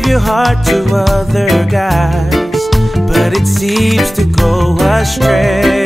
your heart to other guys, but it seems to go astray.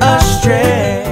Astray.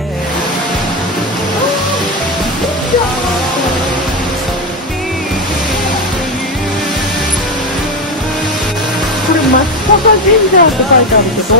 これ松坂神社って書いてあるけど、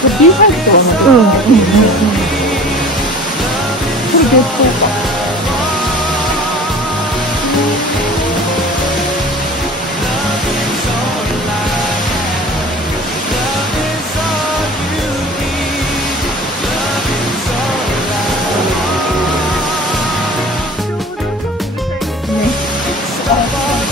これ B サイズとはなくうん、うん、うん。これ別荘か。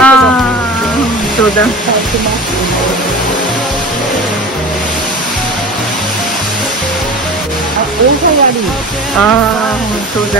ああ、そうだ。あ、大はやり。ああ、本当だ。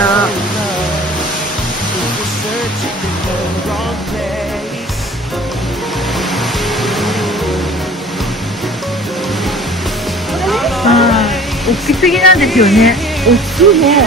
大きすぎなんですよね。大きいね。こ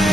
こ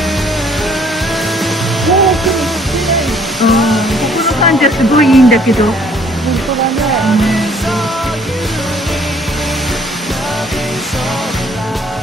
じはすごいいいんだけど。本当だね。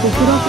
うだ。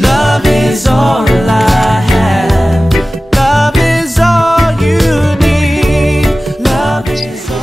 Love is all I have. Love is all you need. Love is all.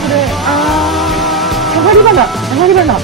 これ、あ、下がり花、下がり花。な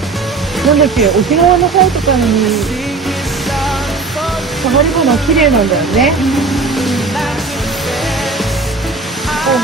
ん。だっけ、沖縄の方とかに、乗り物綺麗なんだよね。あ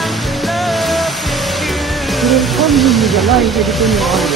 これ、カンニじゃないフェルトにはある。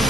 うん。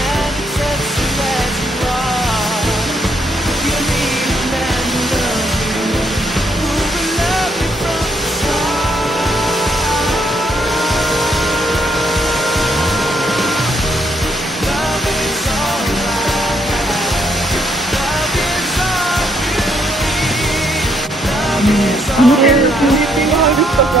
これ、これが入るとか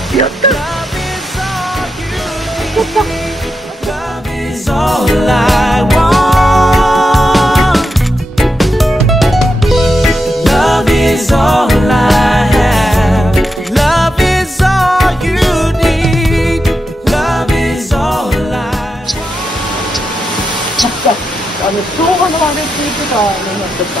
あの、生姜のあれ聞いてたのになっちゃった。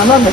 斜め。